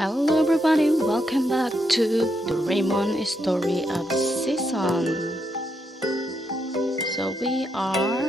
Hello everybody, welcome back to the Raymond story of season. So we are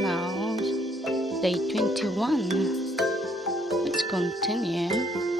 now day 21. Let's continue.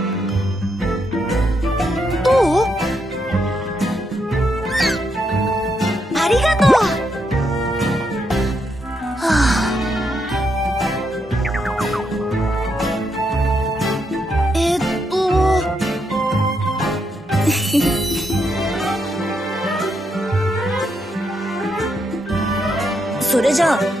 じ。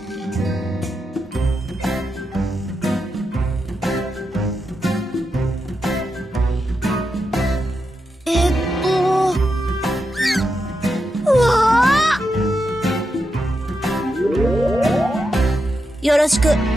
よろしく。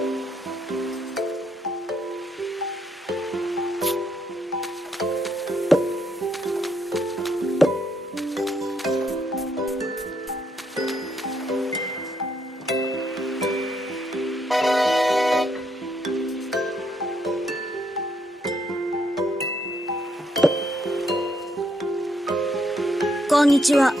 こんにちは。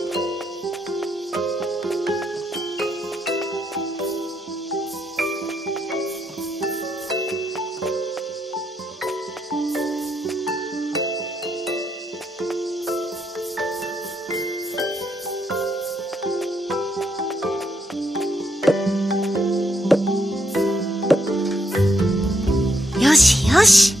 よし。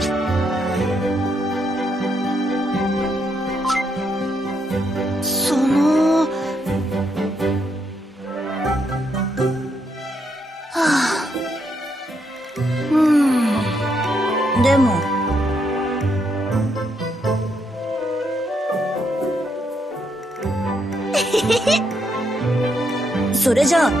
じ。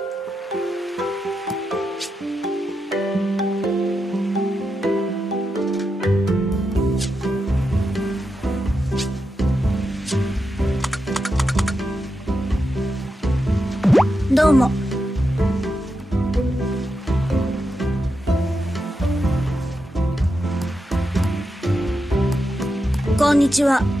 ちは。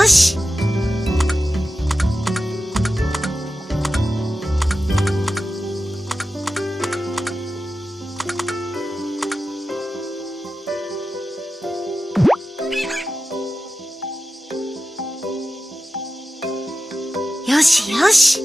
よし。よしよし。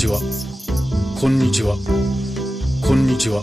ちは。こんにちは。こんにちは。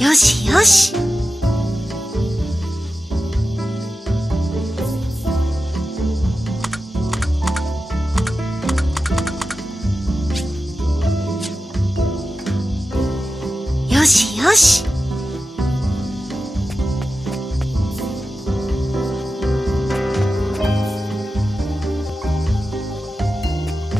よしよし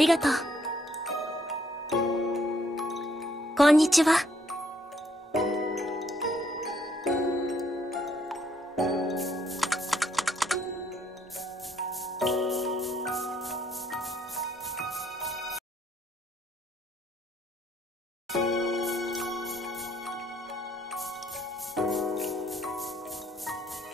りがとう。こんにちは。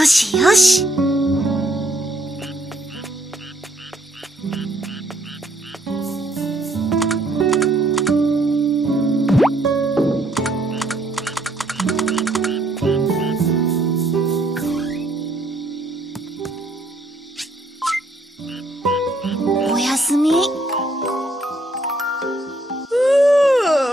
よしよし。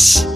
し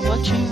for watching.